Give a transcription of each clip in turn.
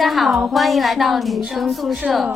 大家好，欢迎来到女生宿舍。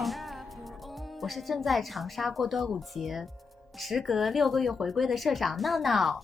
我是正在长沙过端午节，时隔六个月回归的社长闹闹。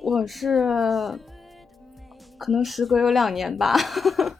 我是可能时隔有两年吧，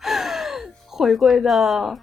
回归的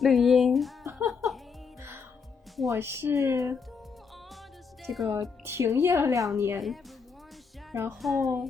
绿茵。我是这个停业了两年，然后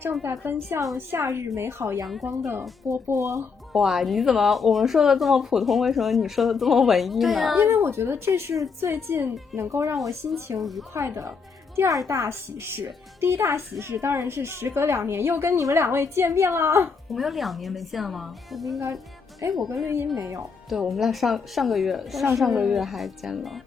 正在奔向夏日美好阳光的波波。哇，你怎么我们说的这么普通？为什么你说的这么文艺呢？因为我觉得这是最近能够让我心情愉快的第二大喜事。第一大喜事当然是时隔两年又跟你们两位见面了。我们有两年没见了吗？我们应该，哎，我跟绿茵没有。对，我们俩上上个月、上上个月还见了。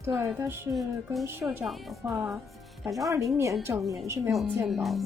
对，但是跟社长的话，反正二零年整年是没有见到的。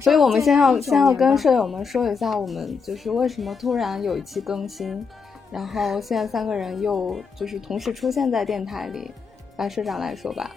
所以我们先要先要跟舍友们说一下，我们就是为什么突然有一期更新，然后现在三个人又就是同时出现在电台里。来，社长来说吧。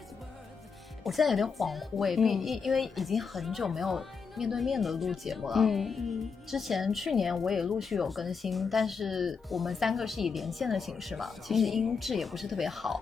我现在有点恍惚诶，因因为已经很久没有面对面的录节目了。嗯嗯。之前去年我也陆续有更新，但是我们三个是以连线的形式嘛，其实音质也不是特别好。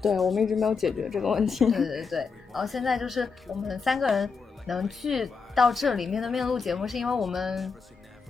对，我们一直没有解决这个问题。对对对。然后现在就是我们三个人。能去到这里面的面录节目，是因为我们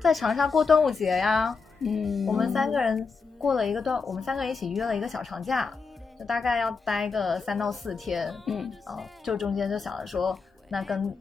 在长沙过端午节呀。嗯，我们三个人过了一个端，我们三个人一起约了一个小长假，就大概要待个三到四天。嗯，啊，就中间就想着说，那跟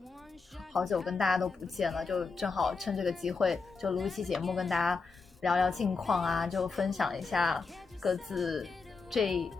好久跟大家都不见了，就正好趁这个机会就录一期节目，跟大家聊聊近况啊，就分享一下各自这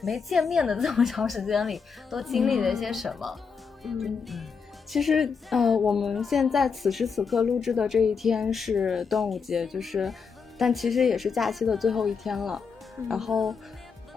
没见面的这么长时间里都经历了一些什么。嗯嗯。其实，呃，我们现在此时此刻录制的这一天是端午节，就是，但其实也是假期的最后一天了。然后，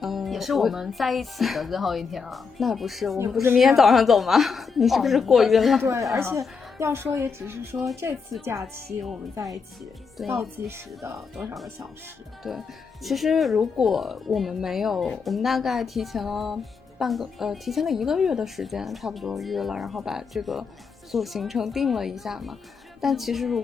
嗯，也是我们在一起的最后一天啊。那不是，我们不是明天早上走吗？你是不是过晕了？对，而 且要说也只是说这次假期我们在一起倒计时的多少个小时。对，其实如果我们没有，我们大概提前了。半个呃，提前了一个月的时间，差不多约了，然后把这个所有行程定了一下嘛。但其实，如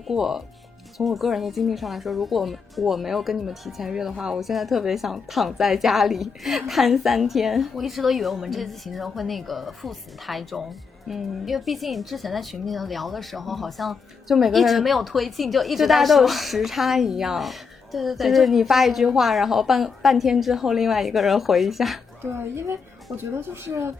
果从我个人的经历上来说，如果我没有跟你们提前约的话，我现在特别想躺在家里 瘫三天。我一直都以为我们这次行程会那个赴死台中，嗯，因为毕竟之前在群里面聊的时候，好像就每个人一直没有推进，就一直大家都有时差一样。对对对，就是你发一句话，然后半半天之后，另外一个人回一下。对，因为。我觉得就是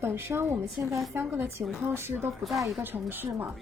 本身我们现在三个的情况是都不在一个城市嘛，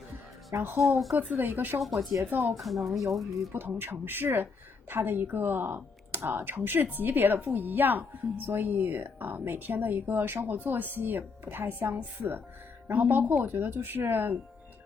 然后各自的一个生活节奏可能由于不同城市它的一个啊城市级别的不一样，所以啊每天的一个生活作息也不太相似。然后包括我觉得就是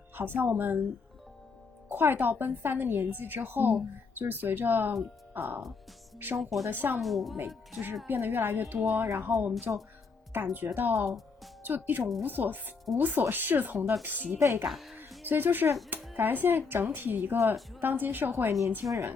好像我们快到奔三的年纪之后，就是随着啊生活的项目每就是变得越来越多，然后我们就。感觉到就一种无所无所适从的疲惫感，所以就是感觉现在整体一个当今社会年轻人，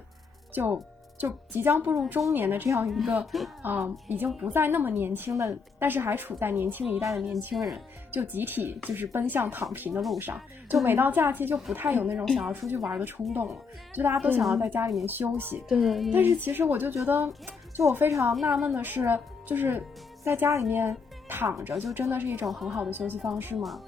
就就即将步入中年的这样一个啊，已经不再那么年轻的，但是还处在年轻一代的年轻人，就集体就是奔向躺平的路上。就每到假期就不太有那种想要出去玩的冲动了，就大家都想要在家里面休息。对。但是其实我就觉得，就我非常纳闷的是，就是。在家里面躺着，就真的是一种很好的休息方式吗？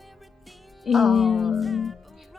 嗯，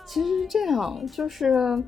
其实是这样，就是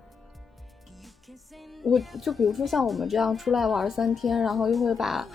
我就比如说像我们这样出来玩三天，然后又会把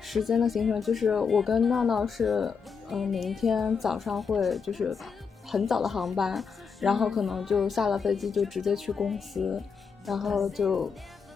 时间的行程，就是我跟闹闹是，嗯，每一天早上会就是很早的航班，然后可能就下了飞机就直接去公司，然后就。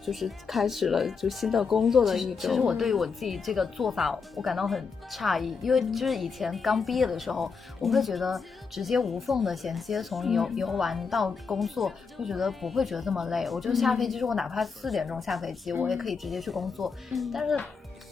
就是开始了就新的工作的一种。其实我对于我自己这个做法，我感到很诧异，因为就是以前刚毕业的时候，我会觉得直接无缝的衔接，从游游玩到工作，会觉得不会觉得这么累。我就下飞机，我哪怕四点钟下飞机，我也可以直接去工作。但是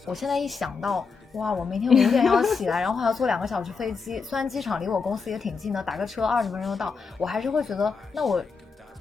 我现在一想到，哇，我明天五点要起来，然后还要坐两个小时飞机，虽然机场离我公司也挺近的，打个车二十分钟就到，我还是会觉得，那我。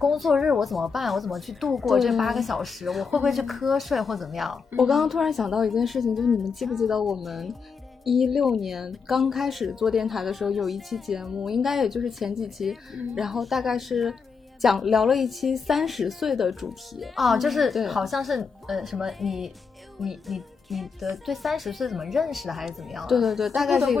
工作日我怎么办？我怎么去度过这八个小时？我会不会去瞌睡或怎么样？我刚刚突然想到一件事情，就是你们记不记得我们一六年刚开始做电台的时候，有一期节目，应该也就是前几期，然后大概是讲聊了一期三十岁的主题哦，就是好像是呃什么你你你你的对三十岁怎么认识的还是怎么样的？对对对，大概不是一个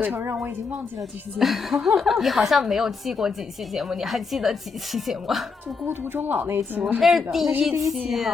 得不承认，我已经忘记了几期节目，你好像没有记过几期节目，你还记得几期节目？就孤独终老那一期，我嗯那是还记得。第一期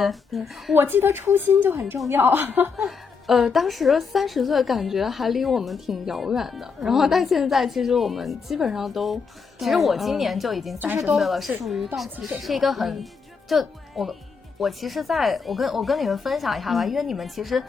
我记得初心就很重要。呃，当时三十岁感觉还离我们挺遥远的，然后嗯。但现在其实我们基本上都其实我今年就已经三十岁了，是属于倒计是时是一个很嗯，就我我其实在我跟我跟你们分享一下吧，嗯。因为你们其实。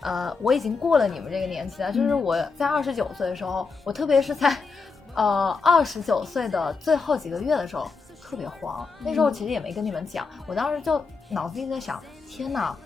呃，我已经过了你们这个年纪了。就是嗯我在二十九岁的时候，我特别是在，呃，二十九岁的最后几个月的时候，特别慌。那时候其实也没跟你们讲，我当时就脑子里在想，天哪，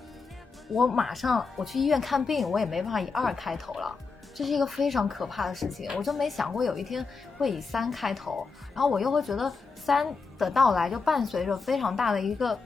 我马上我去医院看病，我也没办法以二开头了。这是一个非常可怕的事情，我就没想过有一天会以三开头，然后我又会觉得三的到来就伴随着非常大的一个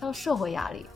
叫社会压力，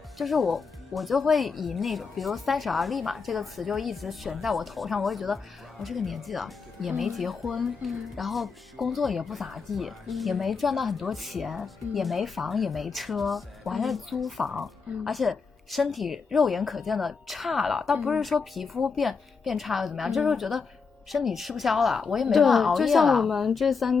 就是我我就会以那种比如“三十而立”嘛这个词就一直悬在我头上，我也觉得我这个年纪了也没结婚，嗯然后工作也不咋地，嗯也没赚到很多钱，嗯也没房也没车，我还在租房，嗯而且身体肉眼可见的差了，倒不是嗯说皮肤变变差又怎么样，嗯就是觉得身体吃不消了，我也没办法熬，夜了就像我。们这三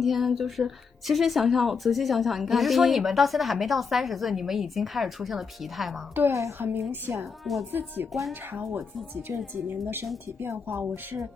天，就是其实想想，仔细想想，你看，你是说你们到现在还没到三十岁，你们已经开始出现了疲态吗？对，很明显，我自己观察我自己这几年的身体变化，我是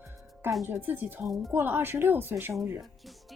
感觉自己从过了二十六岁生日，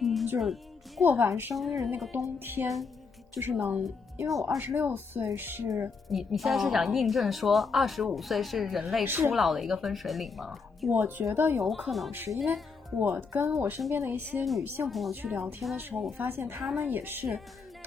嗯就是过完生日那个冬天，就是能，因为我二十六岁是，你你现在是哦想印证说二十五岁是人类初老的一个分水岭吗？我觉得有可能是因为我跟我身边的一些女性朋友去聊天的时候，我发现她们也是，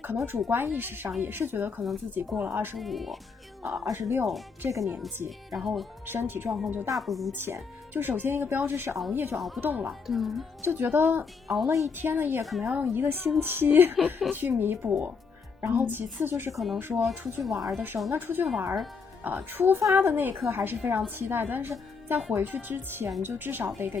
可能主观意识上也是觉得可能自己过了二十五，呃二十六这个年纪，然后身体状况就大不如前。就首先一个标志是熬夜就熬不动了，对，就觉得熬了一天的夜，可能要用一个星期 去弥补。然后其次就是可能说出去玩儿的时候，那出去玩儿，呃，出发的那一刻还是非常期待，但是在回去之前，就至少得给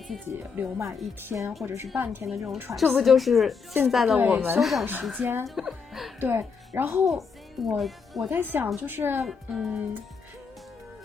自己留满一天或者是半天的这种喘息。这不就是现在的我们休？整时间？对，然后我我在想，就是嗯，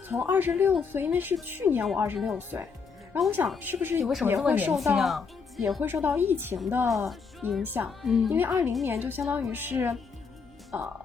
从二十六岁，因为是去年我二十六岁，然后我想是不是也会受到、啊？也会受到疫情的影响？嗯，因为二零年就相当于是，呃，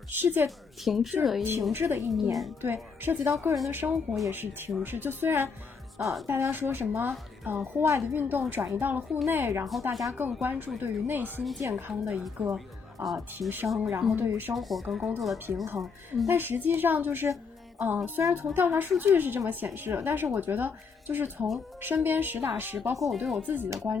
世界停滞了一停滞的一年，对，涉及到个人的生活也是停滞。就虽然，呃，大家说什么，呃，户外的运动转移到了户内，然后大家更关注对于内心健康的一个呃提升，然后嗯对于生活跟工作的平衡，嗯但实际上就是，嗯、虽然从调查数据是这么显示的，但是我觉得就是从身边实打实，包括我对我自己的观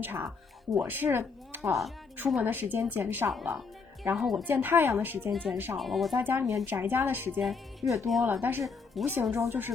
察，我是啊、出门的时间减少了。然后我见太阳的时间减少了，我在家里面宅家的时间越多了，但是无形中就是，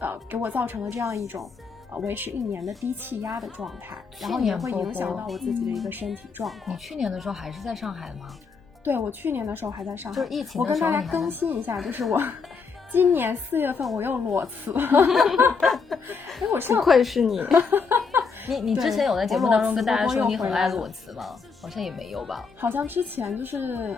呃，给我造成了这样一种，呃，维持一年的低气压的状态，然后也会影响到我自己的一个身体状况。你去年的时候还是在上海吗？对我去年的时候还在上海，就是疫情我跟大家更新一下，就是我 今年四月份我又裸辞，因为我上不愧是你，你你之前有在节目当中跟大家说你很爱裸辞吗？好像也没有吧。好像之前就是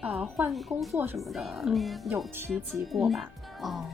呃换工作什么的，嗯有提及过吧，哦，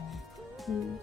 嗯，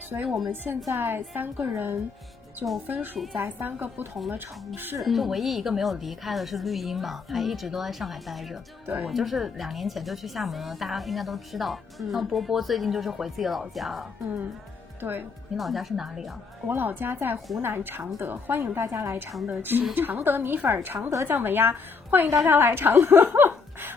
所以我们现在三个人就分属在三个不同的城市，嗯就唯一一个没有离开的是绿茵嘛，还一直都在上海待着。对我就是两年前就去厦门了，大家应该都知道。嗯像波波最近就是回自己的老家了。嗯，对你老家是哪里啊？我老家在湖南常德，欢迎大家来常德吃 常德米粉、常德酱焖鸭，欢迎大家来常德。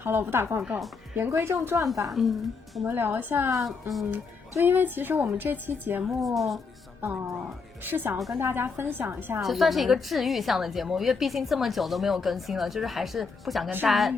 好了，我不打广告，言归正传吧。嗯我们聊一下，嗯，就因为其实我们这期节目，呃，是想要跟大家分享一下，这算是一个治愈向的节目，因为毕竟这么久都没有更新了，就是还是不想跟大家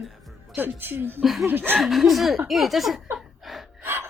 就是治愈，治愈，就是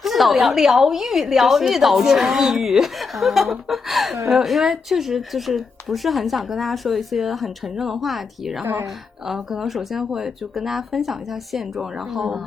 治疗疗愈疗愈的导致抑郁。嗯。没有，因为确实就是不是很想跟大家说一些很沉重的话题，然后呃，可能首先会就跟大家分享一下现状，然后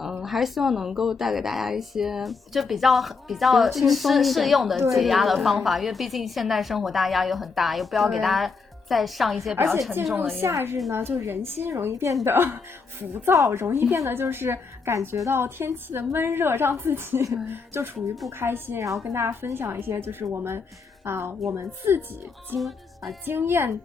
嗯、还是希望能够带给大家一些就比较比较轻松适适用的解压的方法，因为毕竟现代生活大家压力都很大，又不要给大家再上一些比较而且进入夏日呢，就人心容易变得 浮躁，容易变得就是感觉到天气的闷热，让自己 就处于不开心。然后跟大家分享一些就是我们啊、我们自己经啊、经验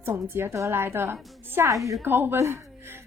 总结得来的夏日高温，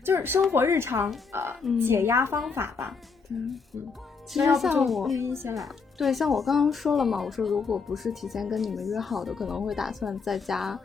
就是生活日常呃、嗯解压方法吧。嗯嗯，其实那要不就像我绿茵先来。对，像我刚刚说了嘛，我说如果不是提前跟你们约好的，可能会打算在家，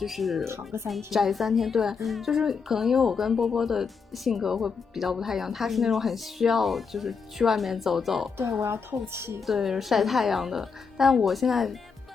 就是躺个三天宅三天。对，嗯就是可能因为我跟波波的性格会比较不太一样，他是那种很需要就是去外面走走，对，我要透气。对，晒太阳的。但我现在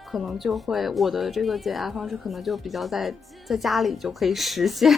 可能就会我的这个解压方式可能就比较在在家里就可以实现。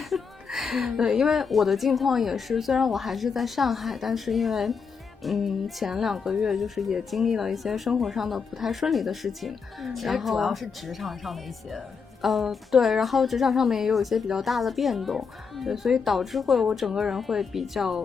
嗯 对，因为我的近况也是，虽然我还是在上海，但是因为，嗯，前两个月就是也经历了一些生活上的不太顺利的事情，然后主要是职场上的一些，呃，对，然后职场上面也有一些比较大的变动，对，所以导致会我整个人会比较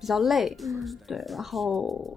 比较累，嗯对，然后，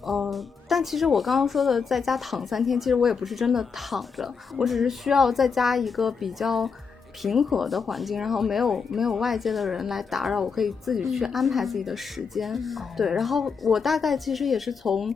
呃，但其实我刚刚说的在家躺三天，其实我也不是真的躺着，我只是需要在家一个比较平和的环境，然后没有没有外界的人来打扰，我可以自己去安排自己的时间。嗯对，然后我大概其实也是从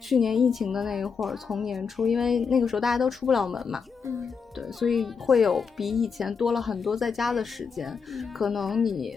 去年疫情的那一会儿，从年初，因为那个时候大家都出不了门嘛，嗯对，所以会有比以前多了很多在家的时间。嗯可能你，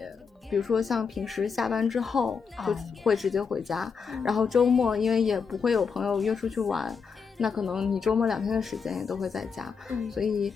比如说像平时下班之后就哦会直接回家，嗯然后周末因为也不会有朋友约出去玩，那可能你周末两天的时间也都会在家。嗯所以，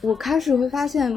我开始会发现，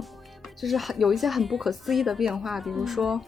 就是很有一些很不可思议的变化，比如说。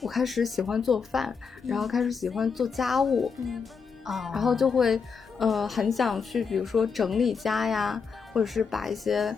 我开始喜欢做饭，然后开始喜欢做家务，嗯啊，然后就会，呃，很想去，比如说整理家呀，或者是把一些，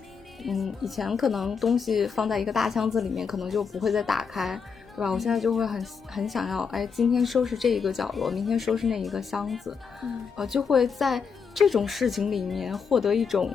嗯，以前可能东西放在一个大箱子里面，可能就不会再打开，对吧？我现在就会很很想要，哎，今天收拾这一个角落，明天收拾那一个箱子，嗯呃，就会在这种事情里面获得一种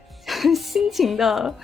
心情的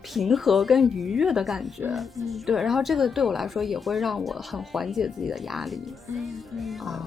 平和跟愉悦的感觉。嗯对，然后这个对我来说也会让我很缓解自己的压力。嗯嗯啊，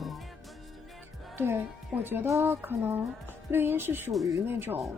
对，我觉得可能绿茵是属于那种，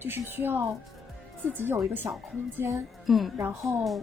就是需要自己有一个小空间，嗯，然后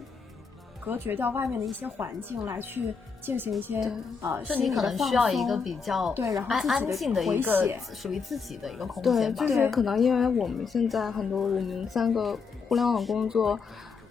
隔绝掉外面的一些环境，来去进行一些呃就你可能需要一个比较对然后安静的一回个属于自己的一个空，间吧就。是可能因为我们现在很多我们三个互联网工作，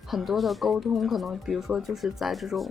很多的沟通可能比如说就是在这种，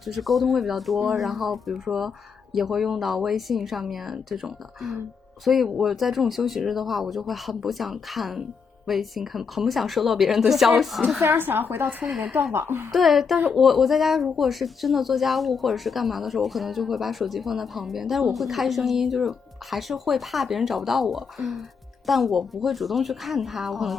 就是沟通会比较多，嗯然后比如说也会用到微信上面这种的，嗯所以我在这种休息日的话，我就会很不想看微信，很很不想收到别人的消息。就非常想要回到村里面断网。对，但是我我在家如果是真的做家务或者是干嘛的时候，我可能就会把手机放在旁边，但是我会开声音，就是还是会怕别人找不到我，嗯但我不会主动去看它，我可能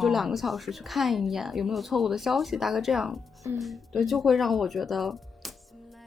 就哦两个小时去看一眼有没有错误的消息，大概这样。嗯对，就会让我觉得，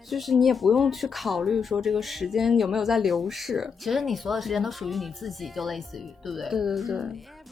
就是你也不用去考虑说这个时间有没有在流逝。其实你所有时间都属于你自己，就类似于，对不对？对对对，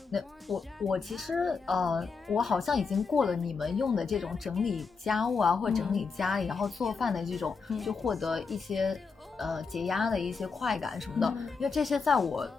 那我我其实呃，我好像已经过了你们用的这种整理家务啊，或者整理家里，然后做饭的这种，嗯就获得一些呃解压的一些快感什么的。嗯因为这些在我，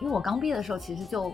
因为我刚毕业的时候，其实就，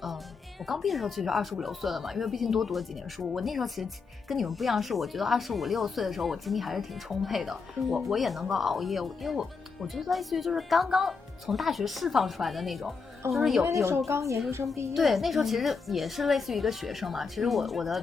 呃，我刚毕业的时候其实二十五六岁了嘛，因为毕竟多读了几年书。我那时候其实跟你们不一样，是我觉得二十五六岁的时候，我精力还是挺充沛的，我嗯我也能够熬夜，因为我我觉得类似于就是刚刚从大学释放出来的那种。哦就是有那时候刚研究生毕业，对，那时候其嗯实也是类似于一个学生嘛。其实我我的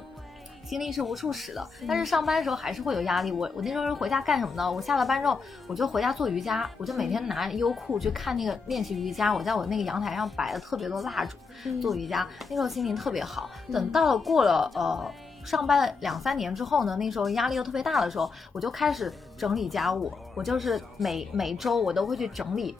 精力是无处使的，但是上班的时候还是会有压力。我我那时候是回家干什么呢？我下了班之后，我就回家做瑜伽，我就每天拿优酷去看那个练习瑜伽。我在我那个阳台上摆了特别多蜡烛嗯做瑜伽，那时候心情特别好。等到了过了呃。上班了两三年之后呢，那时候压力又特别大的时候，我就开始整理家务。我就是每每周我都会去整理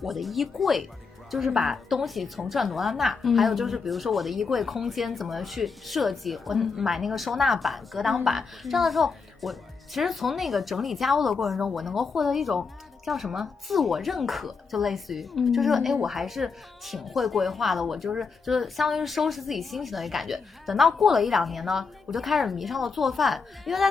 我的衣柜，就是把东西从这挪到那，嗯还有就是比如说我的衣柜空间怎么去设计，我买那个收纳板、隔挡板，这样的时候，我其实从那个整理家务的过程中，我能够获得一种。叫什么自我认可，就类似于，嗯就是哎，我还是挺会规划的，我就是就是相当于是收拾自己心情的一个感觉。等到过了一两年呢，我就开始迷上了做饭，因为在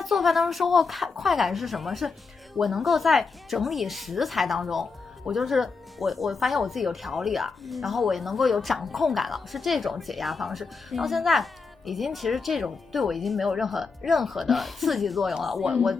做饭当中收获快快感是什么？是我能够在整理食材当中，我就是我我发现我自己有条理了，然后我也能够有掌控感了，是这种解压方式。到现在已经其实这种对我已经没有任何任何的 刺激作用了。我我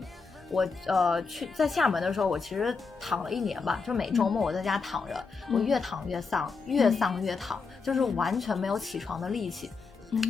我呃去在厦门的时候，我其实躺了一年吧，就每周末我在家躺着，我越躺越丧，越丧越躺，就是完全没有起床的力气。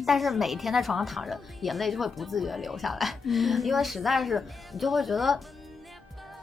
但是每天在床上躺着，眼泪就会不自觉流下来，因为实在是你就会觉得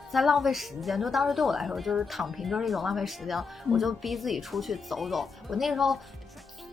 在浪费时间。就当时对我来说，就是躺平就是一种浪费时间，我就逼自己出去走走。我那个时候，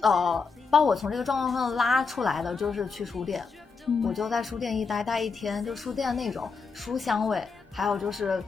呃，把我从这个状况上拉出来的就是去书店，我就在书店一待待一天，就书店那种书香味，还有就是。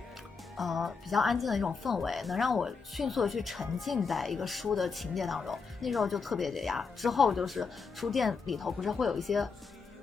呃，比较安静的一种氛围，能让我迅速的去沉浸在一个书的情节当中，那时候就特别解压。之后就是书店里头不是会有一些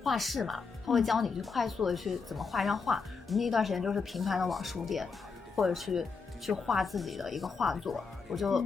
画室嘛，他会教你去快速的去怎么画一张画。那一段时间就是频繁的往书店，或者去去画自己的一个画作，我就。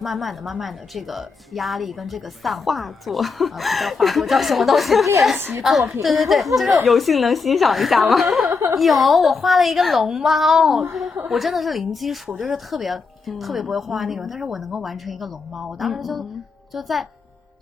慢慢的，慢慢的，这个压力跟这个丧画作啊，不叫画作，叫什么东西？练习作品。对对对，就是有幸能欣赏一下吗？有，我画了一个龙猫，我真的是零基础，就是特别特别不会画那种，但是我能够完成一个龙猫。我当时就就在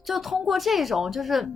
就通过这种就是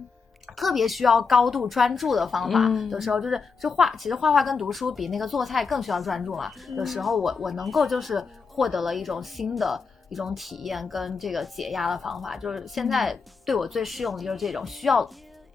特别需要高度专注的方法，有时候就是就画，其实画画跟读书比那个做菜更需要专注嘛。有时候我我能够就是获得了一种新的。一种体验跟这个解压的方法，就是现在对我最适用的就是这种需要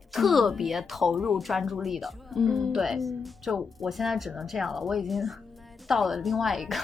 特别投入专注力的。嗯，对，就我现在只能这样了，我已经 到了另外一个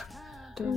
对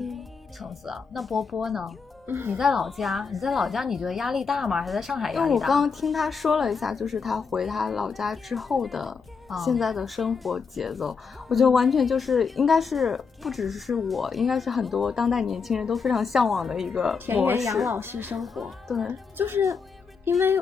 层次啊。那波波呢？你在老家？你在老家？你觉得压力大吗？还是在上海压力大？因为我刚刚听他说了一下，就是他回他老家之后的。现在的生活节奏，我觉得完全就是应该是不只是我，应该是很多当代年轻人都非常向往的一个田园养老式生活。对，就是因为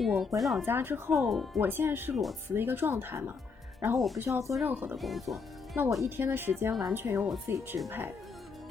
我回老家之后，我现在是裸辞的一个状态嘛，然后我不需要做任何的工作，那我一天的时间完全由我自己支配。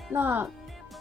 那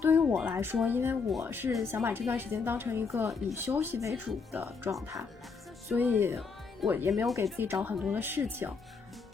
对于我来说，因为我是想把这段时间当成一个以休息为主的状态，所以。我也没有给自己找很多的事情，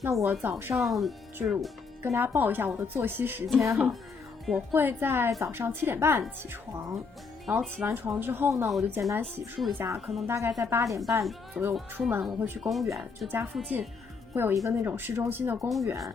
那我早上就是跟大家报一下我的作息时间哈，我会在早上七点半起床，然后起完床之后呢，我就简单洗漱一下，可能大概在八点半左右出门，我会去公园，就家附近会有一个那种市中心的公园，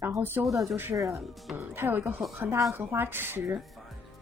然后修的就是，嗯，它有一个很很大的荷花池，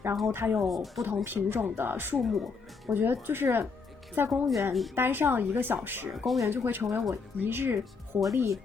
然后它有不同品种的树木，我觉得就是。在公园待上一个小时，公园就会成为我一日活力，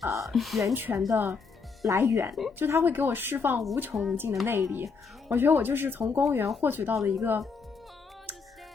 呃，源泉的来源。就它会给我释放无穷无尽的内力。我觉得我就是从公园获取到的一个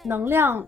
能量，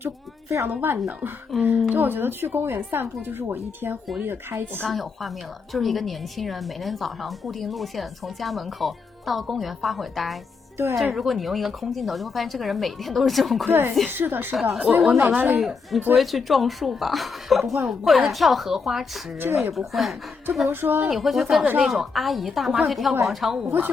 就非常的万能。嗯，就我觉得去公园散步就是我一天活力的开启。我刚刚有画面了，就是一个年轻人每天早上固定路线从家门口到公园发会呆。对，就是如果你用一个空镜头，就会发现这个人每天都是这种轨迹。是的，是的。我我脑袋里，你不会去撞树吧？不会，我不会。或者是跳荷花池，这个也不会。就比如说，那你会去跟着那种阿姨大妈去跳广场舞吗？我会去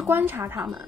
观察他们。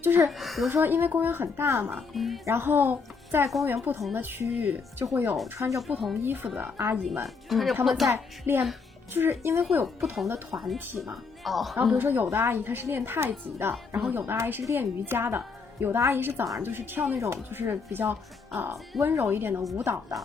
就是比如说，因为公园很大嘛，然后在公园不同的区域就会有穿着不同衣服的阿姨们，他们在练，就是因为会有不同的团体嘛。哦，然后比如说有的阿姨她是练太极的，然后有的阿姨是练瑜伽的，有的阿姨是早上就是跳那种就是比较呃温柔一点的舞蹈的，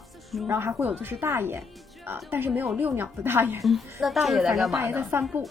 然后还会有就是大爷，呃但是没有遛鸟的大爷，那大爷在干嘛大爷在散步，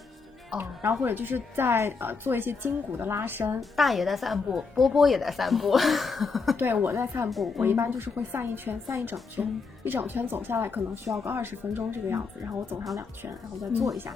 哦，然后或者就是在呃做一些筋骨的拉伸。大爷在散步，波波也在散步，对我在散步，我一般就是会散一圈，散一整圈，一整圈走下来可能需要个二十分钟这个样子，然后我走上两圈，然后再坐一下。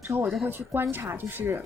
之后我就会去观察，就是，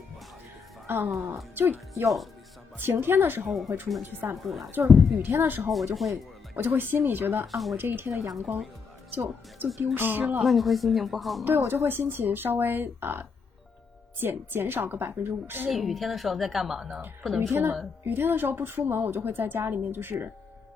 嗯，就有晴天的时候我会出门去散步了，就是雨天的时候我就会我就会心里觉得啊，我这一天的阳光就就丢失了。那你会心情不好吗？对，我就会心情稍微啊减减少个百分之五十。那雨天的时候在干嘛呢？不能出门。雨天的雨天的时候不出门，我就会在家里面，就是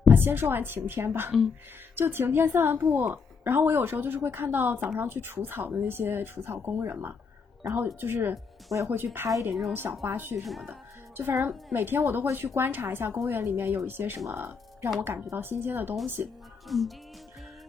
啊，先说完晴天吧。嗯，就晴天散完步，然后我有时候就是会看到早上去除草的那些除草工人嘛。然后就是我也会去拍一点这种小花絮什么的，就反正每天我都会去观察一下公园里面有一些什么让我感觉到新鲜的东西。嗯，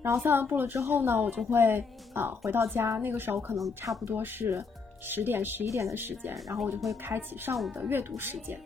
然后散完步了之后呢，我就会啊回到家，那个时候可能差不多是十点十一点的时间，然后我就会开启上午的阅读时间。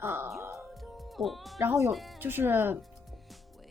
呃，我然后有就是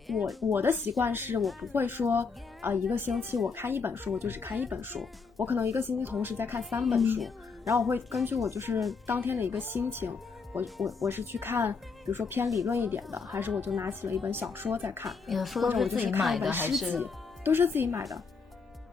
我我的习惯是我不会说，呃，一个星期我看一本书，我就只看一本书，我可能一个星期同时在看三本书，然后我会根据我就是当天的一个心情，我我我是去看，比如说偏理论一点的，还是我就拿起了一本小说在看，或者我就是看一本诗集？，都是自己买的，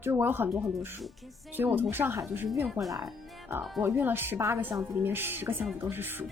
就是我有很多很多书，所以我从上海就是运回来，啊、我运了十八个箱子，里面十个箱子都是书。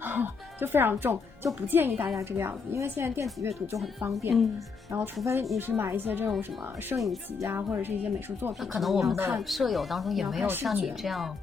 就非常重，就不建议大家这个样子，因为现在电子阅读就很方便。嗯然后，除非你是买一些这种什么摄影集呀、或者是一些美术作品，那可能我们的。舍友当中也没有像你这样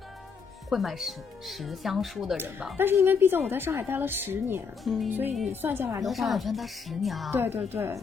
会买十十箱书的人吧？但是因为毕竟我在上海待了十年，嗯所以你算下来的话在上海话，居然待十年啊！对对对，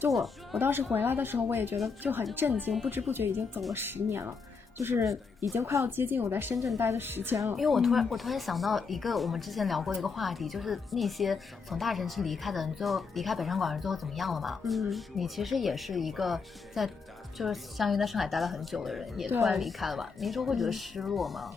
就我我当时回来的时候，我也觉得就很震惊，不知不觉已经走了十年了，就是已经快要接近我在深圳待的时间了因。为我突然、我突然想到一个我们之前聊过的一个话题，就是那些从大城市离开的人，最后离开北上广人最后怎么样了嘛？嗯，你其实也是一个在就是相当于在上海待了很久的人，也突然离开了吧？那时候会觉得嗯失落吗？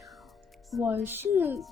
我是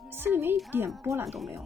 心里面一点波澜都没有。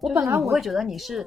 我本来我会觉得你是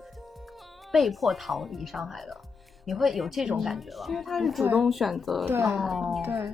被迫逃离上海的，你会有这种感觉了？因为他是主动选择对的哦对，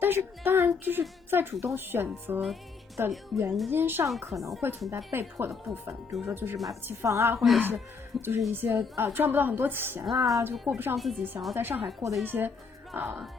但是当然就是在主动选择的原因上可能会存在被迫的部分，比如说就是买不起房啊，或者是 就是一些啊、赚不到很多钱啊，就过不上自己想要在上海过的一些啊、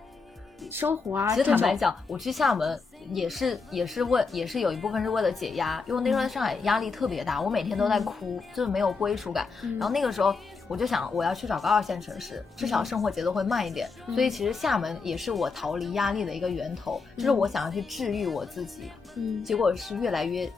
生活啊。其实坦白讲，我去厦门也是也是为也是有一部分是为了解压，因为那时候在上海压力特别大，我每天都在哭，就是没有归属感。嗯然后那个时候我就想，我要去找个二线城市，至少生活节奏会慢一点。嗯所以其实厦门也是我逃离压力的一个源头，就是我想要去治愈我自己，嗯，结果是越来越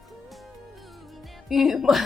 郁闷。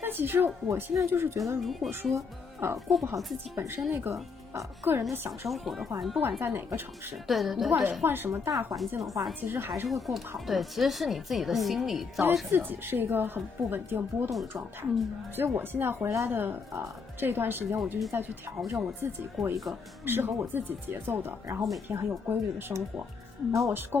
但其实我现在就是觉得，如果说呃过不好自己本身那个呃个人的小生活的话，你不管在哪个城市，对对对你不管是换什么大环境的话，其实还是会过不好的。对，其实是你自己的心理因为造成的。自己是一个很不稳定波动的状态。嗯所以我现在回来的呃这段时间，我就是在去调整我自己，过一个适合我自己节奏的，然后每天很有规律的生活。然后我是过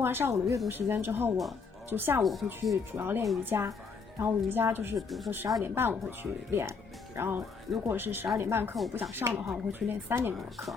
完上午的阅读时间之后，我就下午会去主要练瑜伽，然后瑜伽就是比如说十二点半我会去练，然后如果是十二点半课我不想上的话，我会去练三点钟的课。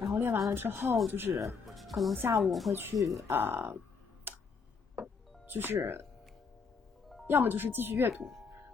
然后练完了之后，就是可能下午我会去呃，就是要么就是继续阅读，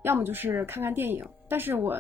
要么就是看看电影。但是我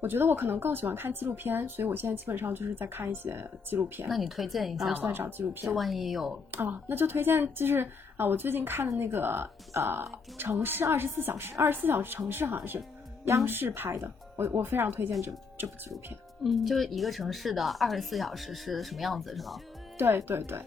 我觉得我可能更喜欢看纪录片，所以我现在基本上就是在看一些纪录片。那你推荐一下吗？然后再找纪录片就万一有啊，那就推荐就是啊，我最近看的那个呃《城市二十四小时》，二十四小时城市好像是央视拍的，我我非常推荐这这部纪录片。嗯，就是一个城市的二十四小时是什么样子，是吗？对对对，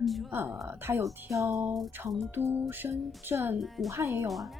嗯呃，他有挑成都、深圳、武汉也有啊。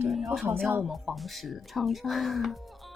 对，然后为什么好像没有我们黄石？长沙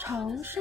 长沙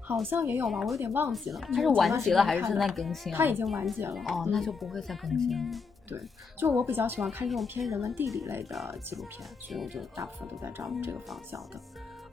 好像也有吧，我有点忘记了。它是完结了还是正在更新啊？它已经完结了。哦，嗯那就不会再更新了。对，就我比较喜欢看这种偏人文地理类的纪录片，所以我就大部分都在找这个方向的。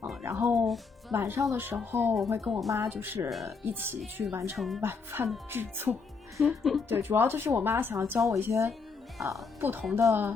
嗯，然后晚上的时候我会跟我妈就是一起去完成晚饭的制作。对，主要就是我妈想要教我一些啊、不同的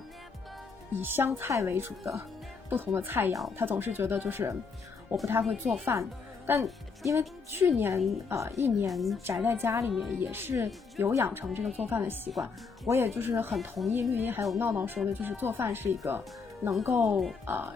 以湘菜为主的不同的菜肴。她总是觉得就是我不太会做饭，但因为去年呃一年宅在家里面，也是有养成这个做饭的习惯。我也就是很同意绿茵还有闹闹说的，就是做饭是一个能够呃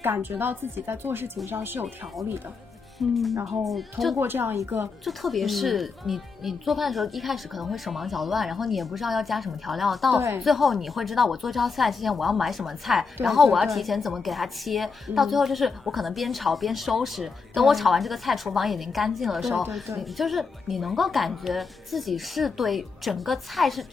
感觉到自己在做事情上是有条理的，嗯，然后通过这样一个就特别是你，你做饭的时候，一开始可能会手忙脚乱，然后你也不知道要加什么调料，到最后你会知道我做这道菜之前我要买什么菜，然后我要提前怎么给它切，嗯。到最后就是我可能边炒边收拾，等我炒完这个菜，厨房已经干净了的时候就是你能够感觉自己是对整个菜是，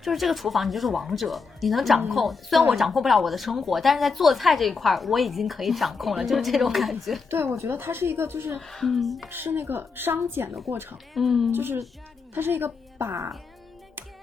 就是这个厨房你就是王者，你能掌控。嗯虽然我掌控不了我的生活，但是在做菜这一块儿我已经可以掌控了，就是这种感觉。对我觉得它是一个就是嗯是那个商减的过程。嗯，就是它是一个把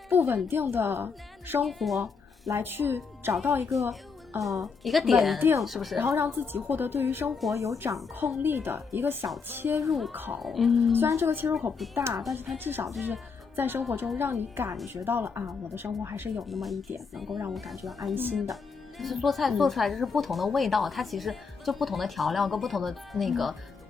不稳定的生活来去找到一个呃一个点稳定，是不是然后让自己获得对于生活有掌控力的一个小切入口。嗯虽然这个切入口不大，但是它至少就是在生活中让你感觉到了啊，我的生活还是有那么一点能够让我感觉到安心的。就是做菜做出来就是不同的味道，它其实就不同的调料跟不同的那个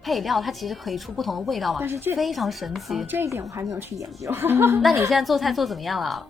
配料，它其实可以出不同的味道嘛，但是这非常神奇。这一点我还没有去研究。那你现在做菜做怎么样了？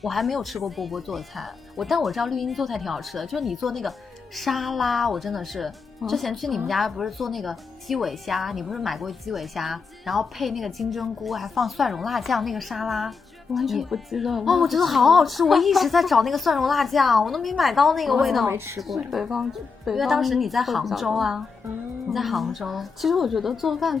我还没有吃过波波做的菜，我但我知道绿茵做菜挺好吃的，就是你做那个沙拉，我真的是之前去你们家不是做那个鸡尾虾，你不是买过鸡尾虾，然后配那个金针菇，还放蒜蓉辣酱那个沙拉。完全不记得了哦，我觉得好好吃，我一直在找那个蒜蓉辣酱，我都没买到那个味道。没吃过，北方，因为当时你在杭州啊，嗯，你在杭州。其实我觉得做饭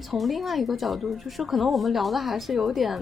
从另外一个角度，就是可能我们聊的还是有点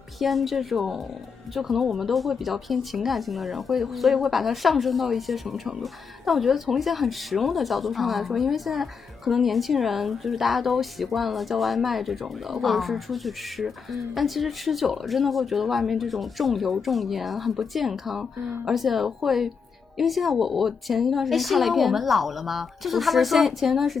偏这种，就可能我们都会比较偏情感型的人，会所以会把它上升到一些什么程度。但我觉得从一些很实用的角度上来说，因为现在。可能年轻人就是大家都习惯了叫外卖这种的，或者是出去吃，但其实吃久了真的会觉得外面这种重油重盐很不健康，而且会，因为现在我我前一段时间看了一篇，我们老了吗？就是他们前前一段时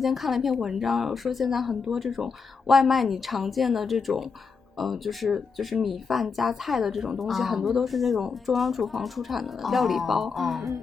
间看了一篇文章，说现在很多这种外卖你常见的这种。嗯，就是就是米饭加菜的这种东西，很多都是那种中央厨房出产的料理包。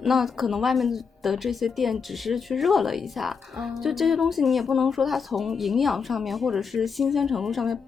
那可能外面的这些店只是去热了一下，就这些东西你也不能说它从营养上面或者是新鲜程度上面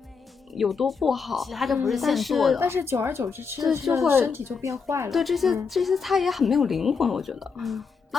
有多不好。其实它就不是现做的，但是久而久之吃就会身体就变坏了。对这些这些菜也很没有灵魂，我觉得。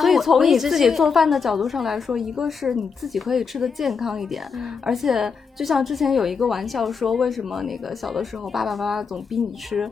所以从你自己做饭的角度上来说，一个是你自己可以吃的健康一点，而且就像之前有一个玩笑说，为什么那个小的时候爸爸妈妈总逼你吃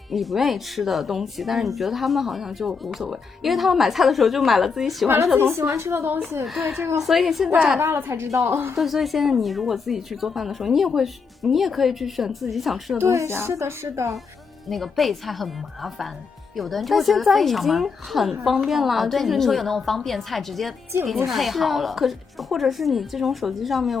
你不愿意吃的东西，但是你觉得他们好像就无所谓，因为他们买菜的时候就买了自己喜欢吃的东西。喜欢吃的东西，对这个。所以现在长大了才知道。对，所以现在你如果自己去做饭的时候，你也会，你也可以去选自己想吃的东西啊。对，是的，是的。那个备菜很麻烦。有的人但现在已经很方便了，对你说有那种方便菜，直接给你配好了。可是，或者是你这种手机上面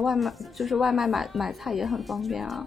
外卖，就是外卖买买菜也很方便啊。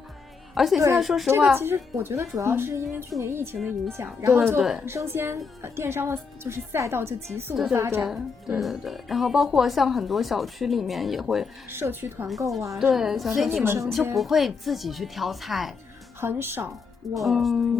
而且现在说实话，其实我觉得主要是因为去年疫情的影响，然后就生鲜电商的就是赛道就急速的发展。对对对。然后包括像很多小区里面也会社区团购啊，对，所以你们就不会自己去挑菜，很少。我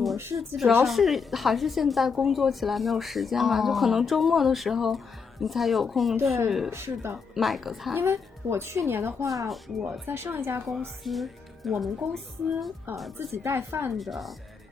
我是基本主要是还是现在工作起来没有时间嘛，就可能周末的时候你才有空去是的买个菜。因为我去年的话，我在上一家公司，我们公司呃自己带饭的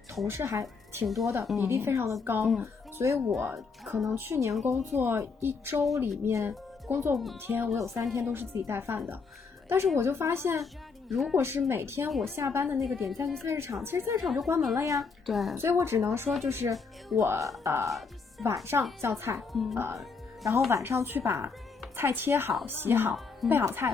同事还挺多的，比例非常的高，所以我可能去年工作一周里面工作五天，我有三天都是自己带饭的，但是我就发现。如果是每天我下班的那个点再去菜市场，其实菜市场就关门了呀。对，所以我只能说就是我呃晚上叫菜，呃，然后晚上去把菜切好、洗好、备好菜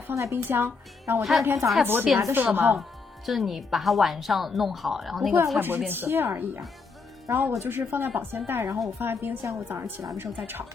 放在冰箱，然后我第二天早上起来的时候，就是你把它晚上弄好，然后那个菜不会变色。切而已啊，然后我就是放在保鲜袋，然后我放在冰箱，我早上起来的时候再炒。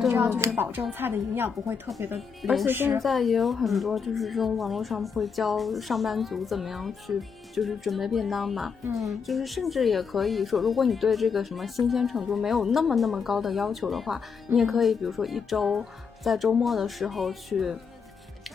这样就是保证菜的营养不会特别的而且现在也有很多就是这种网络上会教上班族怎么样去就是准备便当嘛。嗯，就是甚至也可以说，如果你对这个什么新鲜程度没有那么那么高的要求的话，你也可以比如说一周在周末的时候去。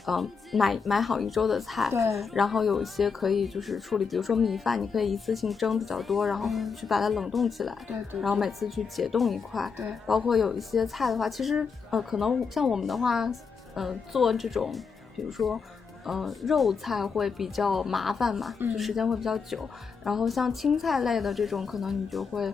嗯，买买好一周的菜，对，然后有一些可以就是处理，比如说米饭，你可以一次性蒸比较多，然后去把它冷冻起来，对对，然后每次去解冻一块，对，包括有一些菜的话，其实呃，可能像我们的话，嗯，做这种，比如说，嗯，肉菜会比较麻烦嘛，就时间会比较久，然后像青菜类的这种，可能你就会，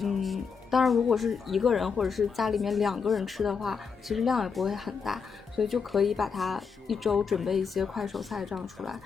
嗯。当然，如果是一个人或者是家里面两个人吃的话，其实量也不会很大，所以就可以把它一周准备一些快手菜这样出来。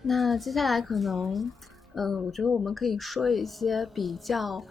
那接下来可能，嗯，我觉得我们可以说一些比较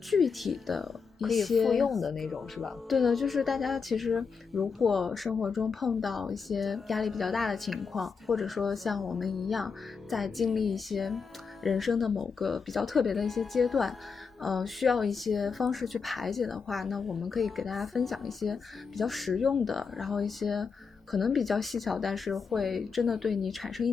具体的一些复用的那种，是吧？对的，就是大家其实如果生活中碰到一些压力比较大的情况，或者说像我们一样在经历一些人生的某个比较特别的一些阶段。呃，需要一些方式去排解的话，那我们可以给大家分享一些比较实用的，然后一些可能比较细小，但是会真的对你产生一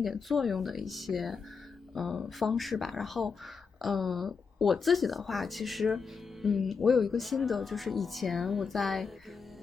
点作用的一些呃方式吧。然后，呃，我自己的话，其实，嗯，我有一个心得，就是以前我在，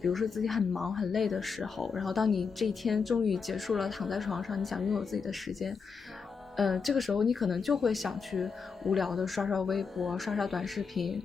比如说自己很忙很累的时候，然后当你这一天终于结束了，躺在床上，你想拥有自己的时间。呃，这个时候你可能就会想去无聊的刷刷微博、刷刷短视频，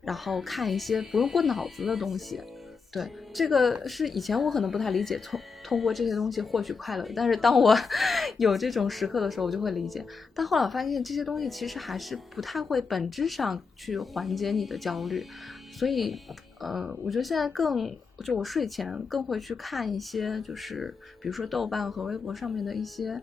然后看一些不用过脑子的东西。对，这个是以前我可能不太理解，通通过这些东西获取快乐。但是当我 有这种时刻的时候，我就会理解。但后来我发现这些东西其实还是不太会本质上去缓解你的焦虑。所以，呃，我觉得现在更就我睡前更会去看一些，就是比如说豆瓣和微博上面的一些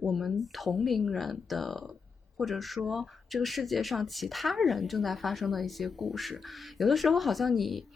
我们同龄人的，或者说这个世界上其他人正在发生的一些故事。有的时候好像你。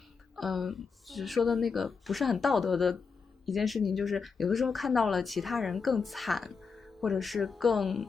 嗯，只说的那个不是很道德的一件事情，就是有的时候看到了其他人更惨，或者是更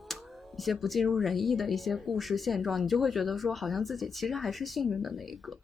一些不尽如人意的一些故事现状，你就会觉得说，好像自己其实还是幸运的那一个。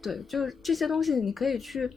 对，就是这些东西，你可以去，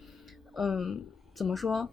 嗯，怎么说，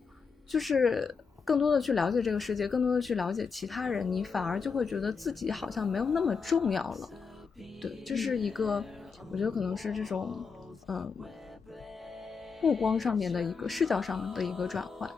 就是更多的去了解这个世界，更多的去了解其他人，你反而就会觉得自己好像没有那么重要了。对，这是一个，我觉得可能是这种，嗯。目光上面的一个视角上的一个转换，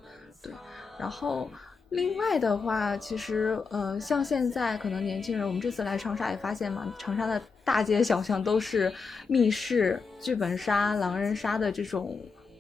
对。然后另外的话，其实呃，像现在可能年轻人，我们这次来长沙也发现嘛，长沙的大街小巷都是密室、剧本杀、狼人杀的这种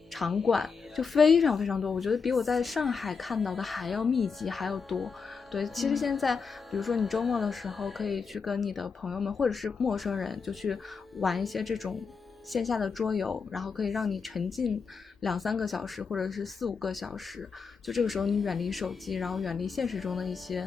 场馆，就非常非常多。我觉得比我在上海看到的还要密集，还要多。对，其实现在，比如说你周末的时候，可以去跟你的朋友们或者是陌生人，就去玩一些这种。线下的桌游，然后可以让你沉浸两三个小时，或者是四五个小时。就这个时候，你远离手机，然后远离现实中的一些，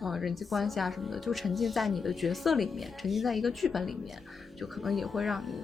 呃，人际关系啊什么的，就沉浸在你的角色里面，沉浸在一个剧本里面，就可能也会让你，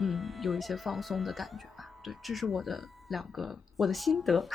嗯，有一些放松的感觉吧。对，这是我的两个我的心得。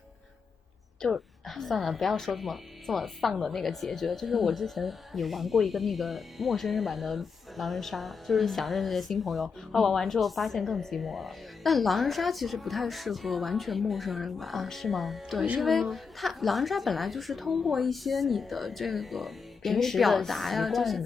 就算了，不要说这么这么丧的那个结局。就是我之前也玩过一个那个陌生人版的。狼人杀就是想认识些新朋友，后玩完之后发现更寂寞了。但狼人杀其实不太适合完全陌生人玩啊？是吗？对，因为它狼人杀本来就是通过一些你的这个平时表达呀，就是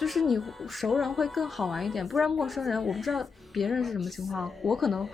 就是你熟人会更好玩一点，不然陌生人我不知道别人是什么情况，我可能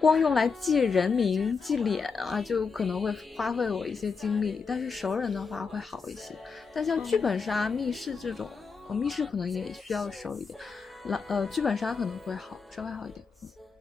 光用来记人名、记脸啊，就可能会花费我一些精力。但是熟人的话会好一些。但像剧本杀、密室这种。密室可能也需要熟一点，那呃剧本杀可能会好稍微好一点。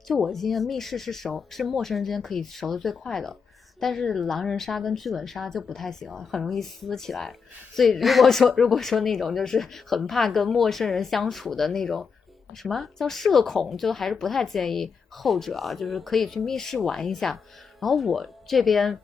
就我今天密室是熟，是陌生人之间可以熟的最快的，但是狼人杀跟剧本杀就不太行，很容易撕起来。所以如果说 如果说那种就是很怕跟陌生人相处的那种，什么叫社恐，就还是不太建议后者啊，就是可以去密室玩一下。然后我这边。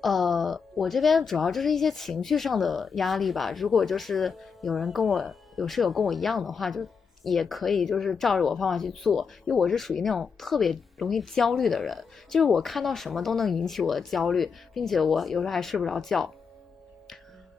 呃，我这边主要就是一些情绪上的压力吧。如果就是有人跟我有室友跟我一样的话，就也可以就是照着我方法去做。因为我是属于那种特别容易焦虑的人，就是我看到什么都能引起我的焦虑，并且我有时候还睡不着觉。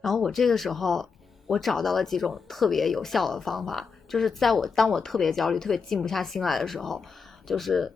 然后我这个时候，我找到了几种特别有效的方法，就是在我当我特别焦虑、特别静不下心来的时候，就是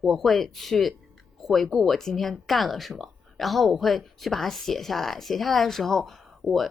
我会去回顾我今天干了什么。然后我会去把它写下来，写下来的时候，我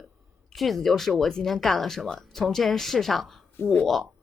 句子就是我今天干了什么，从这件事上我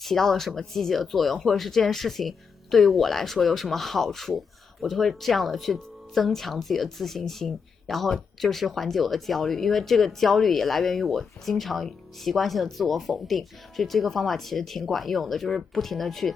起到了什么积极的作用，或者是这件事情对于我来说有什么好处，我就会这样的去增强自己的自信心，然后就是缓解我的焦虑，因为这个焦虑也来源于我经常习惯性的自我否定，所以这个方法其实挺管用的，就是不停的去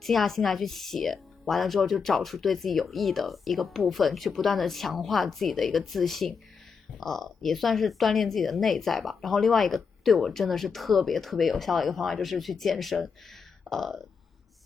静下心来去写。完了之后，就找出对自己有益的一个部分，去不断的强化自己的一个自信，呃，也算是锻炼自己的内在吧。然后另外一个对我真的是特别特别有效的一个方法，就是去健身。呃，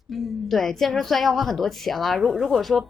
嗯，对，健身虽然要花很多钱啦，如如果说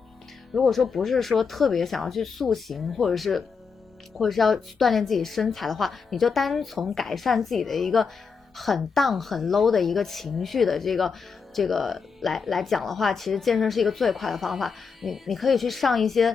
如果说不是说特别想要去塑形，或者是或者是要锻炼自己身材的话，你就单从改善自己的一个很荡很 low 的一个情绪的这个。这个来来讲的话，其实健身是一个最快的方法。你你可以去上一些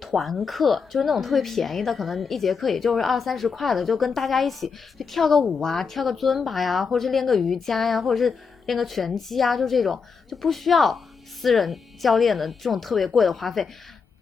团课，就是那种特别便宜的，可能一节课也就是二三十块的，就跟大家一起去跳个舞啊，跳个尊巴呀，或者是练个瑜伽呀，或者是练个拳击啊，就这种就不需要私人教练的这种特别贵的花费。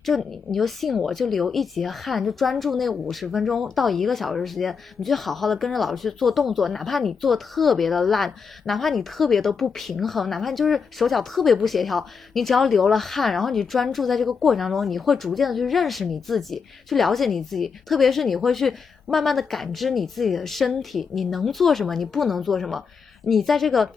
就你，你就信我，就流一节汗，就专注那五十分钟到一个小时时间，你就好好的跟着老师去做动作，哪怕你做特别的烂，哪怕你特别的不平衡，哪怕你就是手脚特别不协调，你只要流了汗，然后你专注在这个过程当中，你会逐渐的去认识你自己，去了解你自己，特别是你会去慢慢的感知你自己的身体，你能做什么，你不能做什么，你在这个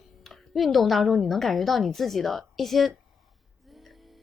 运动当中，你能感觉到你自己的一些。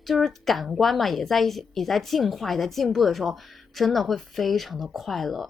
就是感官嘛，也在一些也在进化，也在进步的时候，真的会非常的快乐，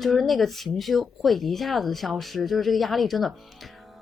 就是那个情绪会一下子消失，就是这个压力真的，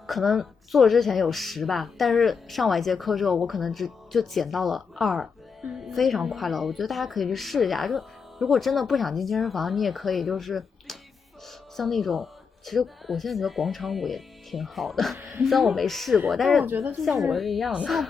可能做之前有十吧，但是上完一节课之后，我可能只就减到了二，非常快乐。我觉得大家可以去试一下，就如果真的不想进健身房，你也可以就是像那种，其实我现在觉得广场舞也挺好的，虽然我没试过，但是我觉得像我是一样的。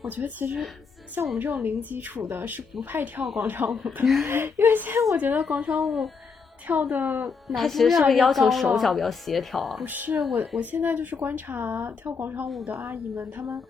我觉得其实像我们这种零基础的，是不配跳广场舞的，因为现在我觉得广场舞跳的它其实是不是要求手脚比较协调啊？不是，我我现在就是观察跳广场舞的阿姨们，她们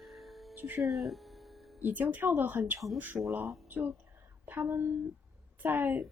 就是已经跳的很成熟了，就他们在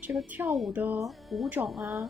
这个跳舞的舞种啊，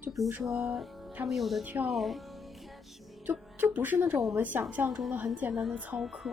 就比如说他们有的跳。就就不是那种我们想象中的很简单的操课，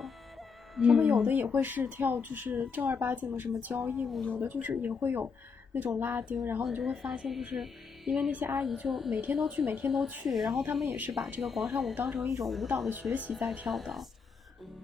他们有的也会是跳，就是正儿八经的什么交谊舞，有的就是也会有那种拉丁，然后你就会发现，就是因为那些阿姨就每天都去，每天都去，然后他们也是把这个广场舞当成一种舞蹈的学习在跳的。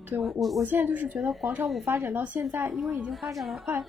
对我我我现在就是觉得广场舞发展到现在，因为已经发展了快，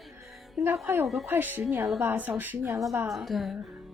应该快有个快十年了吧，小十年了吧？对，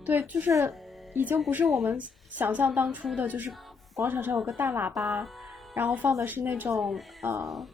对，就是已经不是我们想象当初的，就是。广场上有个大喇叭，然后放的是那种呃，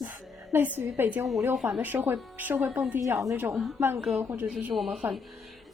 类似于北京五六环的社会社会蹦迪摇那种慢歌，或者就是我们很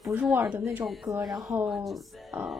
不入耳的那种歌。然后呃，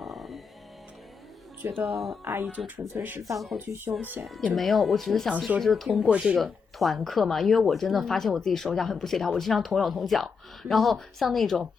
觉得阿姨就纯粹是饭后去休闲，也没有。我只是想说，就是通过这个团课嘛，因为我真的发现我自己手脚很不协调，我经常同手同脚。然后像那种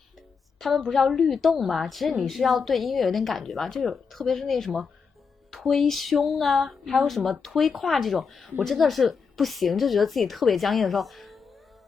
他们不是要律动吗，其实你是要对音乐有点感觉吧，就有特别是那什么。推胸啊，还有什么推胯这种，我真的是不行，就觉得自己特别僵硬的时候，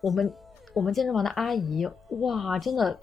我们我们健身房的阿姨哇，真的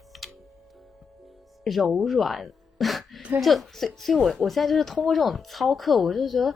柔软，就所以所以，我我现在就是通过这种操课，我就觉得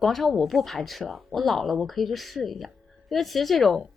广场舞不排斥了，我老了我可以去试一下，因为其实这种，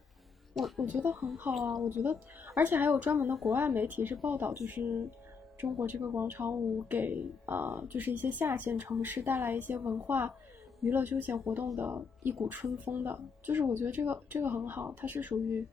我我觉得很好啊，我觉得，而且还有专门的国外媒体是报道，就是。中国这个广场舞给呃，就是一些下线城市带来一些文化、娱乐、休闲活动的一股春风的，就是我觉得这个这个很好，它是属于，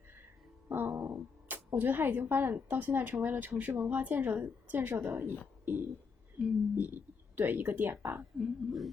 嗯，我觉得它已经发展到现在成为了城市文化建设建设的一一嗯一对一个点吧。嗯嗯。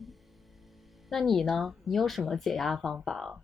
那你呢？你有什么解压方法？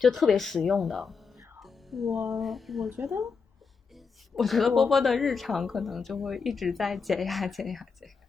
就特别实用的？我我觉得。我觉得波波的日常可能就会一直在解压、解压、解压。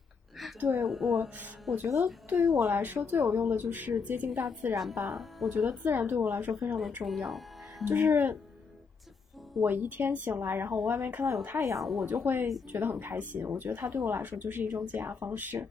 对我，我觉得对于我来说最有用的就是接近大自然吧。我觉得自然对我来说非常的重要。就是我一天醒来，然后我外面看到有太阳，我就会觉得很开心。我觉得它对我来说就是一种解压方式。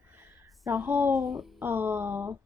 然后，嗯，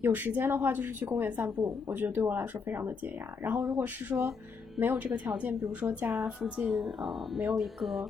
有时间的话就是去公园散步，我觉得对我来说非常的解压。然后，如果是说。没有这个条件，比如说家附近呃没有一个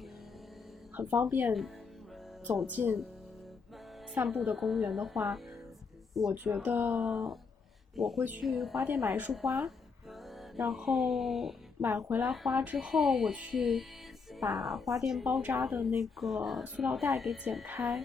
很方便走进散步的公园的话，我觉得我会去花店买一束花，然后买回来花之后，我去把花店包扎的那个塑料袋给剪开，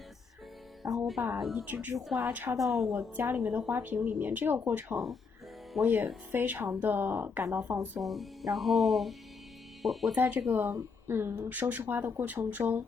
然后我把一支支花插到我家里面的花瓶里面，这个过程。我也非常的感到放松，然后我我在这个嗯收拾花的过程中，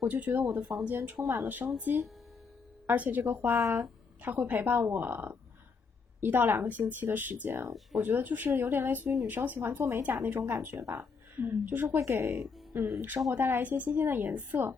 我就觉得我的房间充满了生机，而且这个花它会陪伴我一到两个星期的时间，我觉得就是有点类似于女生喜欢做美甲那种感觉吧，嗯，就是会给嗯生活带来一些新鲜的颜色，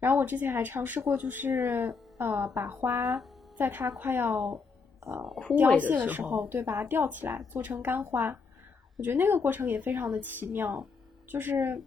然后我之前还尝试过，就是呃把花在它快要。呃，凋谢的时候，对，把它吊起来做成干花，我觉得那个过程也非常的奇妙。就是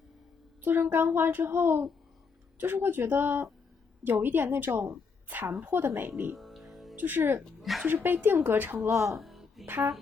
做成干花之后，就是会觉得有一点那种残破的美丽，就是就是被定格成了它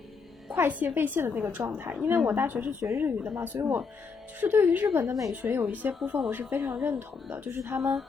快泄未泄的那个状态。因为我大学是学日语的嘛，所以我就是对于日本的美学有一些部分我是非常认同的，就是他们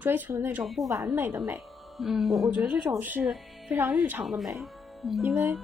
追求的那种不完美的美。嗯，我我觉得这种是。非常日常的美，因为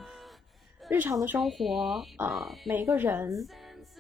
日常的生活啊，每一个人，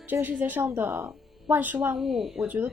这个世界上的万事万物，我觉得，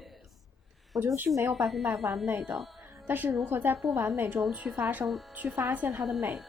我觉得是没有百分百完美的。但是如何在不完美中去发生、去发现它的美，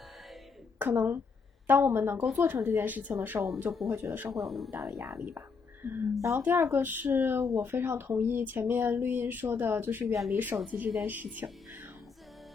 可能当我们能够做成这件事情的时候，我们就不会觉得生活有那么大的压力吧。嗯然后第二个是我非常同意前面绿茵说的，就是远离手机这件事情。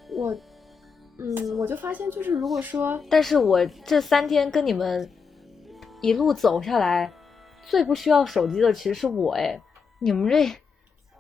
我，嗯，我就发现，就是如果说但是我这三天跟你们一路走下来，最不需要手机的其实是我哎，你们这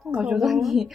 我觉得你，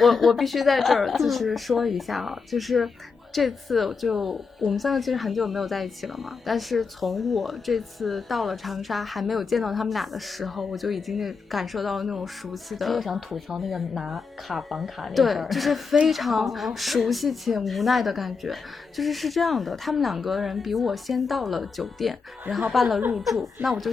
我我必须在这儿就是说一下啊，就是这次就我们三个其实很久没有在一起了嘛，但是从我这次到了长沙还没有见到他们俩的时候，我就已经感受到了那种熟悉的。他又想吐槽那个拿卡绑卡那事对，，就是非 哦常熟悉且无奈的感觉。就是是这样的，他们两个人比我先到了酒店，然后办了入住。那我就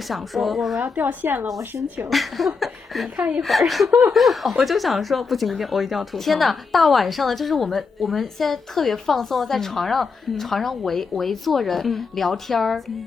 想说，我我要掉线了，我申请 你看一会儿。我就想说，不行，一定我一定要吐槽。天呐，大晚上的，就是我们我们现在特别放松的在嗯。床上、嗯。床上围围坐着、嗯。聊天儿，嗯。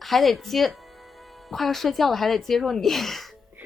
还得接，快要睡觉了还得接受你。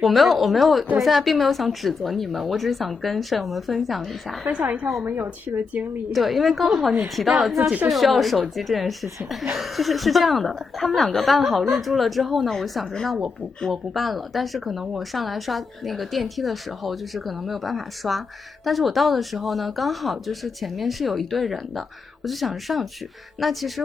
我没有，我没有，我现在并没有想指责你们，我只是想跟舍友们分享一下。分享一下我们有趣的经历。对，因为刚好你提到了自己不需要手机这件事情，就是是这样的，他们两个办好入住了之后呢，我想着那我不我不办了，但是可能我上来刷那个电梯的时候，就是可能没有办法刷，但是我到的时候呢，刚好就是前面是有一队人的，我就想着上去，那其实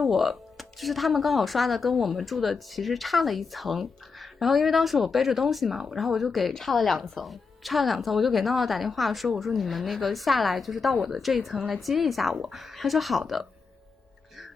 我就是他们刚好刷的跟我们住的其实差了一层，然后因为当时我背着东西嘛，然后我就给差了两层，差了两层，我就给闹闹打电话说，我说你们那个下来就是到我的这一层来接一下我，他说好的。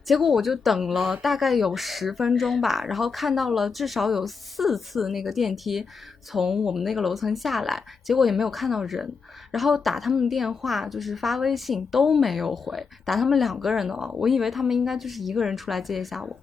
结果我就等了大概有十分钟吧，然后看到了至少有四次那个电梯从我们那个楼层下来，结果也没有看到人。然后打他们电话就是发微信都没有回，打他们两个人的哦，我以为他们应该就是一个人出来接一下我。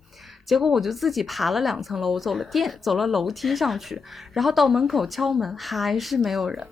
结果我就自己爬了两层楼，我走了电，走了楼梯上去，然后到门口敲门还是没有人，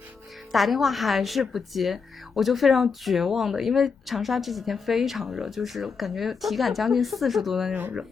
打电话还是不接，我就非常绝望的，因为长沙这几天非常热，就是感觉体感将近四十度的那种热，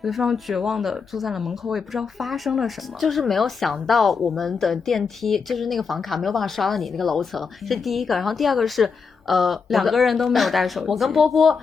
我就非常绝望的坐在了门口，我也不知道发生了什么。就是没有想到我们的电梯就是那个房卡没有办法刷到你那个楼层，是第一个。然后第二个是呃两个人都没有带手机，我跟波波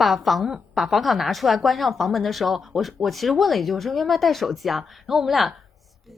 把房把房卡拿出来关上房门的时候，我我其实问了一句，我说要不要带手机啊？然后我们俩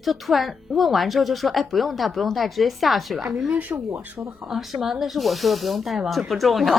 就突然问完之后就说，哎，不用带，不用带，直接下去吧啊，。明明是我说的好啊，是吗？那是我说的，不用带吗？这不重要。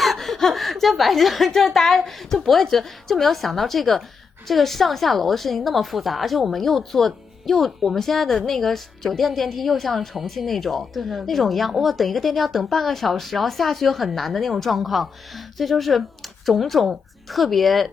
就反正就是大家就不会觉得，就没有想到这个这个上下楼的事情那么复杂，而且我们又坐又我们现在的那个酒店电梯又像重庆那种对对对那种一样，哇，等一个电梯要等半个小时，然后下去又很难的那种状况，所以就是种种特别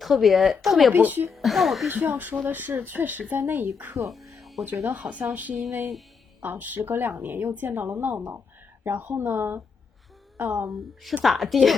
特别特别不我必须，但我必须要说的是，确实在那一刻，我觉得好像是因为啊、时隔两年又见到了闹闹，然后呢，嗯，是咋地？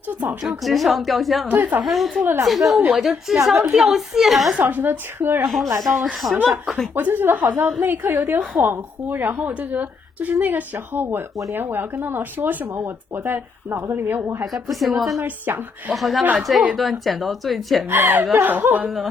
就早上智商掉线了。对，早上又坐了两见到个我就智商掉线，两个小时的车，然后来到了床什么上，鬼？我就觉得好像那一刻有点恍惚，然后我就觉得，就是那个时候我我连我要跟闹闹说什么，我我在脑子里面我还在不停的在那儿想，我好想把这一段剪到最前面，我觉得好欢乐。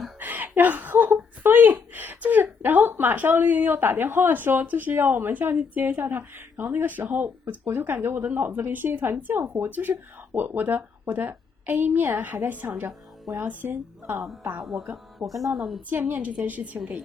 然后所以就是，然后马上绿茵又打电话说，就是要我们下去接一下他，然后那个时候我我就感觉我的脑子里是一团浆糊，就是我我的我的 A 面还在想着，我要先啊、呃把我跟我跟闹闹的见面这件事情给。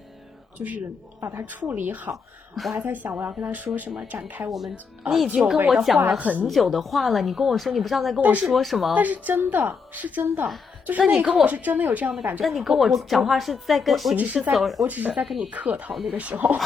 就是把它处理好，我还在想我要跟他说什么，展开我们、呃、你已经跟我讲了很久的话了，你跟我说你不知道在跟我说什么，但是真的是真的，就是那你跟我是真的有这样的感觉。那你跟我讲话是在跟我只是在我只是在跟你客套那个时候。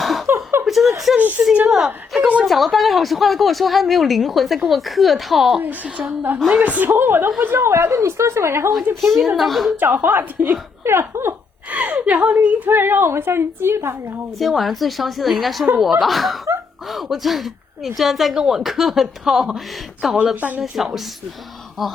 我真的震惊了。他跟我讲了半个小时话，他跟我说他没有灵魂，在跟我客套。对，是真的。那个时候我都不知道我要跟你说什么，然后我就拼命的在跟你找话题，然后，然后绿茵突然让我们下去接他，然后我今天晚上最伤心的应该是我吧？我真的，你居然在跟我客套，搞了半个小时。哦，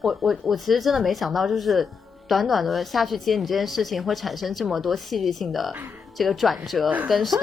我我我其实真的没想到，就是短短的下去接你这件事情会产生这么多戏剧性的这个转折，跟是，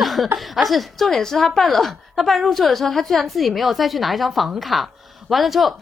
而且重点是他办了，他办入住的时候，他居然自己没有再去拿一张房卡，完了之后，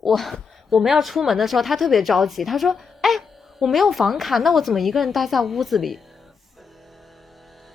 我我们要出门的时候，他特别着急，他说：“哎，我没有房卡，那我怎么一个人待在屋子里？”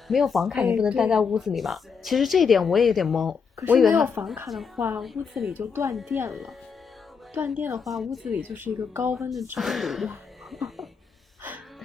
没有房卡，你不能待在屋子里吗？其实这一点我也有点懵，可是没有我以为他房卡的话，屋子里就断电了。断电的话，屋子里就是一个高温的蒸炉。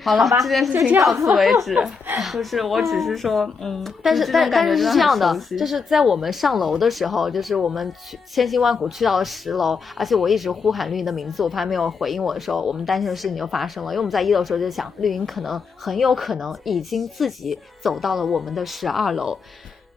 好了，吧这件事情到此为止。就是我只是说，嗯，但是但但是是这样的就是在我们上楼的时候，就是我们去千辛万苦去到了十楼，而且我一直呼喊绿茵的名字，我发现没有回应我的时候，我们担心的事情就发生了。因为我们在一楼的时候就想，绿茵可能很有可能已经自己走到了我们的十二楼，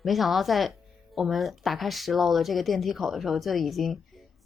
没想到在我们打开十楼的这个电梯口的时候，就已经，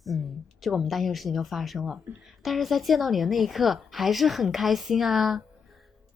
嗯，这个我们担心的事情就发生了。但是在见到你的那一刻，还是很开心啊，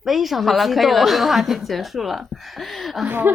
非常的好了，可以了，这个话题结束了。然后，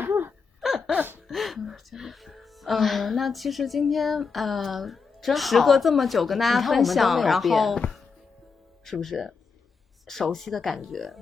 嗯、那其实今天呃，真时隔这么久跟大家分享，然后是不是熟悉的感觉？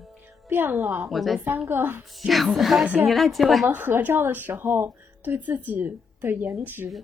变了。我我们三个 讲发现，我们合照的时候，对自己的颜值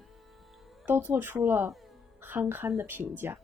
都做出了憨憨的评价。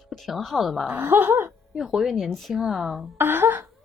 这不挺好的吗？越活越年轻啊！啊，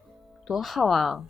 多好啊！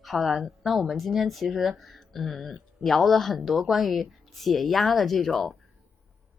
好了，那我们今天其实嗯聊了很多关于解压的这种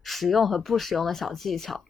实用和不实用的小技巧，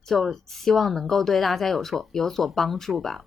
就希望能够对大家有所有所帮助吧。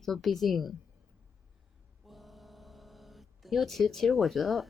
就毕竟，因为其实其实我觉得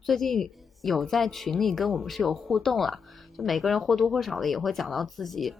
最近有在群里跟我们是有互动啊，就每个人或多或少的也会讲到自己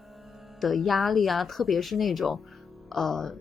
的压力啊，特别是那种呃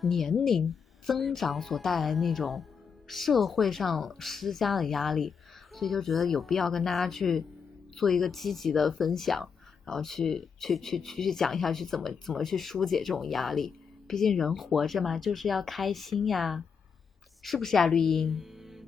年龄增长所带来的那种社会上施加的压力，所以就觉得有必要跟大家去做一个积极的分享，然后去去去去去讲一下去怎么怎么去疏解这种压力。毕竟人活着嘛，就是要开心呀，是不是呀，绿茵？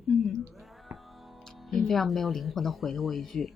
嗯，绿茵非常没有灵魂的回了我一句：“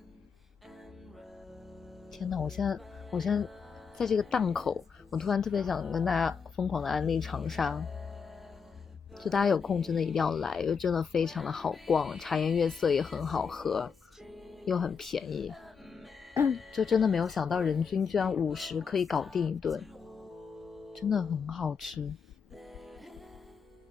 天呐，我现在我现在在这个档口，我突然特别想跟大家疯狂的安利长沙，就大家有空真的一定要来，因为真的非常的好逛，茶颜悦色也很好喝，又很便宜，就真的没有想到人均居然五十可以搞定一顿，真的很好吃。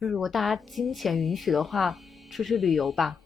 就如果大家金钱允许的话，出去旅游吧，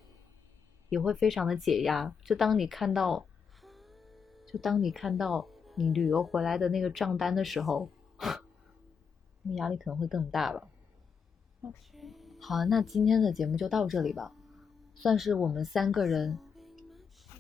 也会非常的解压。就当你看到，就当你看到你旅游回来的那个账单的时候，那压力可能会更大吧。好，那今天的节目就到这里吧，算是我们三个人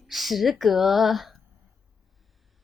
时隔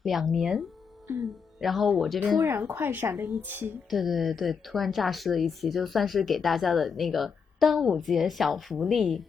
两年，嗯，然后我这边突然快闪的一期，对对对对，突然诈尸的一期，就算是给大家的那个端午节小福利。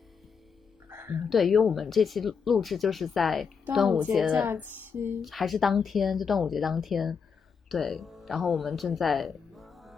嗯，对，因为我们这期录录制就是在端午午节假的，期，还是当天，就端午节当天。对，然后我们正在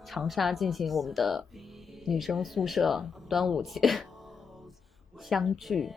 长沙进行我们的女生宿舍端午节相聚，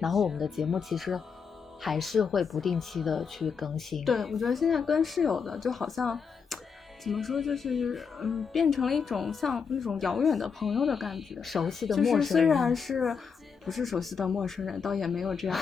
然后我们的节目其实还是会不定期的去更新。对，我觉得现在跟室友的就好像怎么说，就是嗯，变成了一种像那种遥远的朋友的感觉。熟悉的就是虽陌生人，然是不是熟悉的陌生人，倒也没有这样，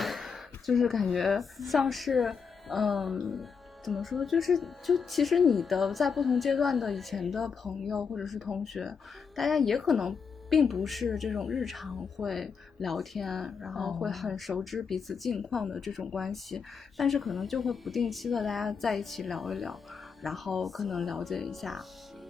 就是感觉 像是嗯，怎么说，就是就其实你的在不同阶段的以前的朋友或者是同学，大家也可能。并不是这种日常会聊天，然后会哦很熟知彼此近况的这种关系，但是可能就会不定期的大家在一起聊一聊，然后可能了解一下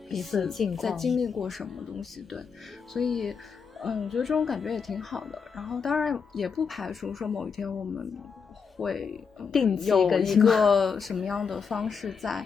彼此在经历过什么东西，对，所以，嗯，我觉得这种感觉也挺好的。然后，当然也不排除说某一天我们会、嗯、定期有一个什么样的方式在，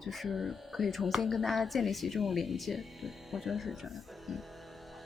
就是可以重新跟大家建立起这种连接。对，我觉得是这样。嗯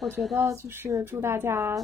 我觉得就是祝大家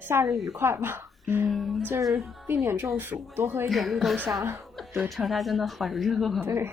夏日愉快吧，嗯，就是避免中暑，多喝一点绿豆沙。对，长沙真的好热啊。对，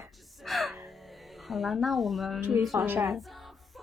好了，那我们注意防晒。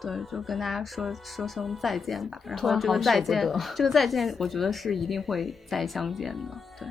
对，就跟大家说说声再见吧。然后这个再见得，这个再见，我觉得是一定会再相见的。对，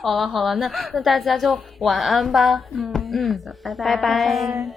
好了好了，那那大家就晚安吧。嗯嗯，拜拜拜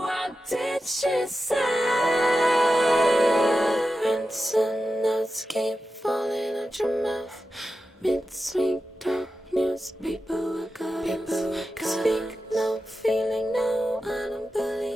What did she say? Rinse and notes keep falling out your mouth. Out. Speak no feeling no. I don't believe